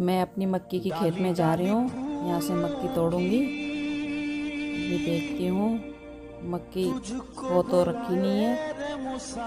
मैं अपनी मक्की की खेत में जा रही हूँ। यहाँ से मक्की तोड़ूँगी। ये देखती हूँ, मक्की वो तो रखी नहीं है।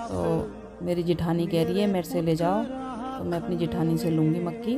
तो मेरी जिठानी कह रही है, मेरे से ले जाओ। तो मैं अपनी जिठानी से लूँगी मक्की।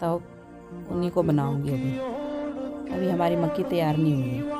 तब उन्हीं को बनाऊँगी अभी। अभी हमारी मक्की तैयार नहीं हुई है।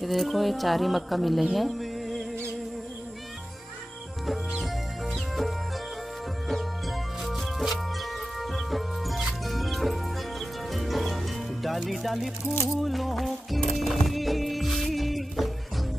ये देखो, ये चार ही मक्का मिले हैं। डाली डाली फूलों की।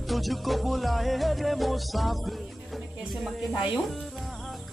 तुझको बुलाए रे कैसे मक्की लाई हूँ?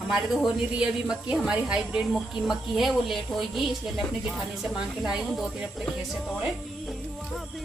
हमारे तो हो नहीं रही है अभी मक्की हमारी हाईब्रिड मक्की मक्की है, वो लेट होगी इसलिए मैं अपनी जिठानी से मांग के लाई हूँ दो तीन अपने खेत से तोड़े।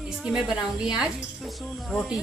इसकी मैं बनाऊँगी आज रोटी,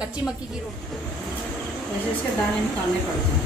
कच्ची मक्की की रोटी। वैसे इसके दाने निकालने पड़ते हैं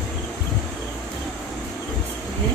इसलिए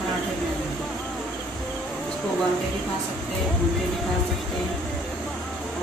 पराठे बनाऊँगी इसको उबाल भी खा सकते हैं भून भी खा सकते हैं।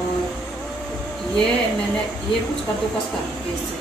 और ये मैंने, ये कुछ कद्दूकस कर रखी इससे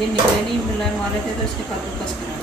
ये निकले नहीं मिलाने वाले थे तो इसके कद्दूकस करा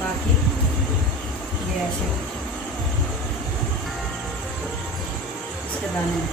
बाकी ये ऐसे। इसके दाने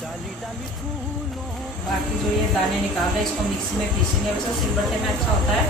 डाली डाली फूलों बाकी जो ये दाने निकाल रहे हैं, इसको मिक्सी में पीसेंगे। वैसे सिलबट्टे में अच्छा होता है।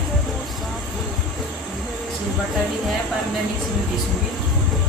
सिलबट्टा भी है, पर मैं मिक्सी में पीसूँगी।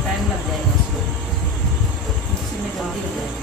टाइम लग जाएगा इसमें मिक्सी में जल्दी हो जाएगा।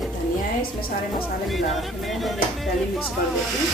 ये धनिया है, इसमें सारे मसाले मिला रखे मैं पहले मिक्स कर देती हूँ।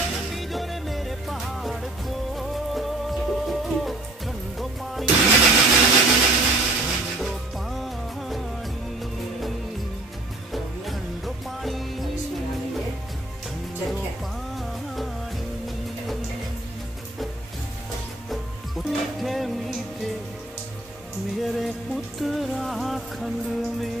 उत्तराखंड में।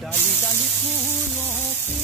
डाली डाली फूलों की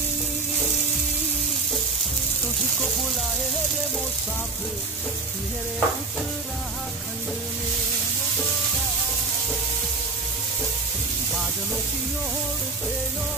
तुझको बुलाए रे मुसाफिर मेरे उत्तराखंड में। बादलों की ओर वादियाँ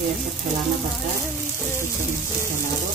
ये ऐसे फैलाना पड़ता है। इसे चम्मच से फैला दो।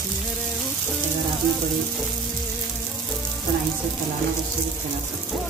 अगर आपने बड़ी कढ़ाई से फैलाना तो उससे भी फैला सकते हो।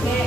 इसमें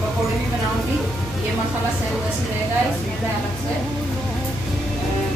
पकौड़े भी बनाऊँगी। ये मसाला सेल वैसे रहेगा इसमें मैं अलग से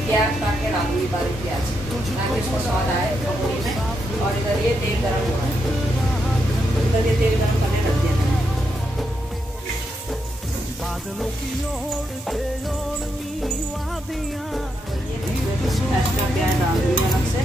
प्याज काट के डालूँगी बारीक प्याज ताकि इसको स्वाद आए पकौड़ी में। और इधर ये तेल गरम हो है। इधर ये तेल गरम करने रख दिया मैंने बादलों की ओर प्याज डाल दूँगी अलग से।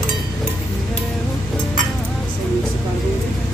इसे मिक्स कर दूँगी।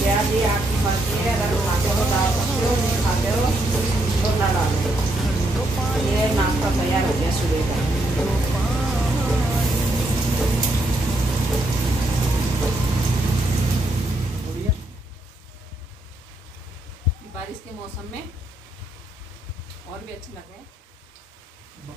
आपकी मर्ज़ी है अगर खाते हो हो नहीं खाते हो तो ये नाश्ता तैयार हो गया सुबह का बारिश के मौसम में और भी अच्छे लगे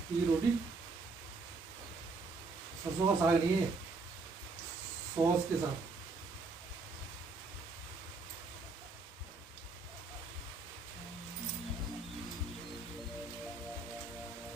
की रोटी? सरसों का साग नहीं है, सॉस के साथ।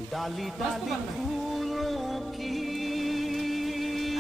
डाली डाली फूलों की।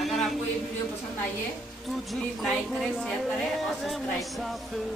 अगर आपको ये वीडियो पसंद आई है तो प्लीज़ लाइक करें शेयर करें और सब्सक्राइब करें।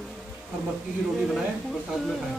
और मक्की की रोटी बनाए और साथ में खाएँ।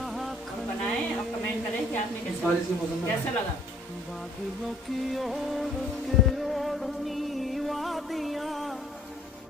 और बनाएँ और कमेंट करें कि आपने कैसे बारिश के मौसम में कैसा। लगा। बादलों की ओर के ओढ़नी वादियाँ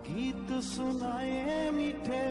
गीत सुनाए मीठे